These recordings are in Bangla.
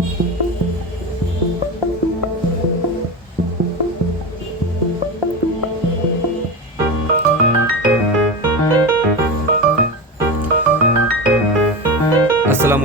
আসসালামু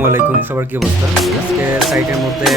আলাইকুম, সবার কি অবস্থা? আজকে সাইটের মধ্যে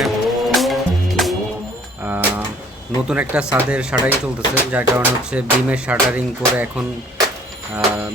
নতুন একটা ছাদের শাটারিং চলতেছে, যার কারণে হচ্ছে বিমের শাটারিং করে এখন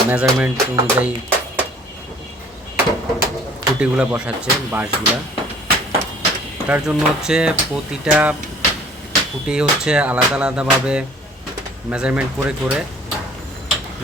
মেজারমেন্ট অনুযায়ী খুঁটিগুলা বসাচ্ছে, বাঁশগুলা। তার জন্য হচ্ছে প্রতিটা খুঁটি হচ্ছে আলাদা আলাদাভাবে মেজারমেন্ট করে করে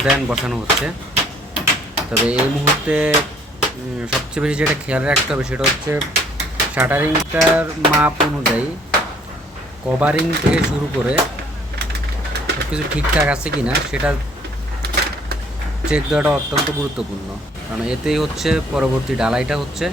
দেন বসানো হচ্ছে। তবে এই মুহূর্তে সবচেয়ে বেশি যেটা খেয়াল রাখতে হবে সেটা হচ্ছে শাটারিংটার মাপ অনুযায়ী কভারিং থেকে শুরু করে সব কিছু ঠিকঠাক আছে কি না সেটা চেক দেওয়াটা অত্যন্ত গুরুত্বপূর্ণ। কারণ এতেই হচ্ছে পরবর্তী ডালাইটা হচ্ছে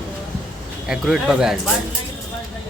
অ্যাকুরেটভাবে আসবে।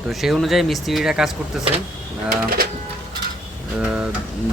তো সেই অনুযায়ী মিস্ত্রিরা কাজ করতেছে।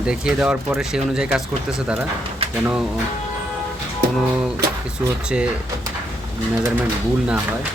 দেখিয়ে দেওয়ার পরে সেই অনুযায়ী কাজ করতেছে তারা। যেন কোনো কিছু হচ্ছে মেজারমেন্ট ভুল না হয়।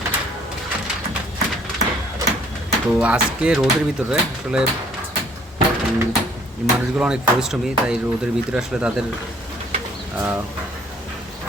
তো আজকে রোদের ভিতরে আসলে মানুষগুলো অনেক পরিশ্রমী, তাই রোদের ভিতরে আসলে তাদের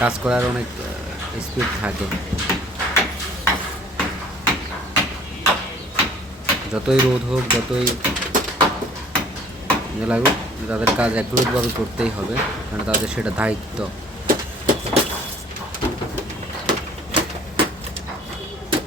কাজ করার অনেক স্পিড থাকে। যতই রোদ হোক, যতই ইয়ে লাগুক, তাদের কাজ অ্যাকুরেটভাবে করতেই হবে, কারণ তাদের সেটা দায়িত্ব।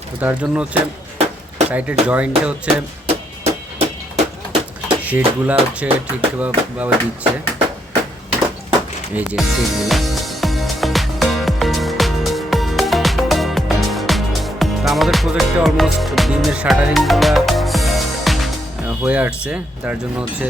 তো তার জন্য হচ্ছে সাইটের জয়েন্টে হচ্ছে শেডগুলা হচ্ছে ঠিকভাবে দিচ্ছে। এই যে শেডগুলো আমাদের প্রজেক্টে অলমোস্ট ডিমের শাটারিংগুলো হয়ে আসছে, তার জন্য হচ্ছে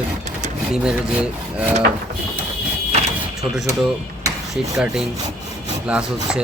ডিমের যে ছোট ছোট শিট কাটিং প্লাস হচ্ছে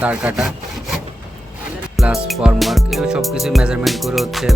তার কাটা প্লাস ফর্মওয়ার্ক এগুলো সব কিছু মেজারমেন্ট করে হচ্ছে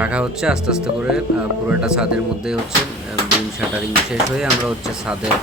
রাখা হচ্ছে, আস্তে আস্তে করে পুরোটা ছাদের মধ্যে হচ্ছে বিম শাটারিং শেষ হয়ে আমরা হচ্ছে ছাদের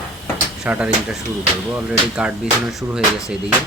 শাটারিংটা শুরু করব। অলরেডি কাঠ বিছানো শুরু হয়ে গেছে এদিকে,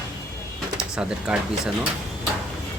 ছাদের কাঠ বিছানো।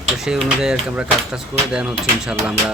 তো সেই অনুযায়ী আর কি আমরা কাজ টাজ করে দেন হচ্ছে ইনশাল্লাহ আমরা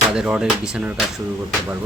ছাদের রডের বিছানোর কাজ শুরু করতে পারব।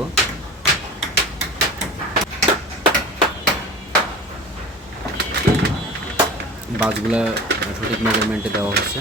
বাসগুলা সঠিক মেজারমেন্টে দেওয়া হচ্ছে